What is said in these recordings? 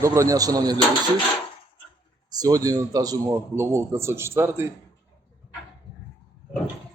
Доброго дня, шановні глядачі. Сьогодні вантажимо Ловол 504,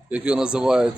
як його називають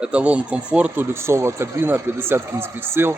еталон комфорту, люксова кабіна, 50 кінських сил.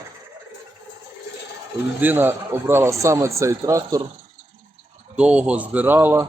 Людина обрала саме цей трактор, довго збирала,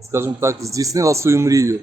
скажімо так, здійснила свою мрію.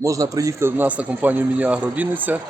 Можна приїхати до нас на компанію Мініагро Вінниця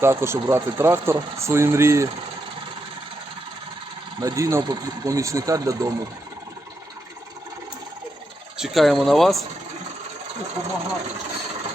також обрати трактор свої мрії, надійного помічника для дому. Чекаємо на вас.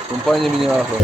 Компанія Мініагро.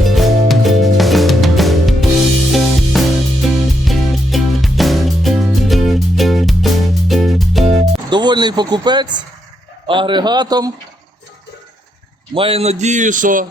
Довольний покупець агрегатом. Маю надію, що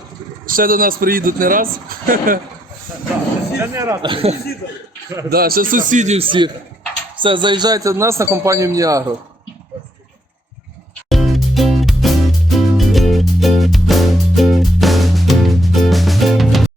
ще до нас приїдуть не раз. Да, ще сусідів всіх. Все, заїжджайте до нас на компанію Мніагро.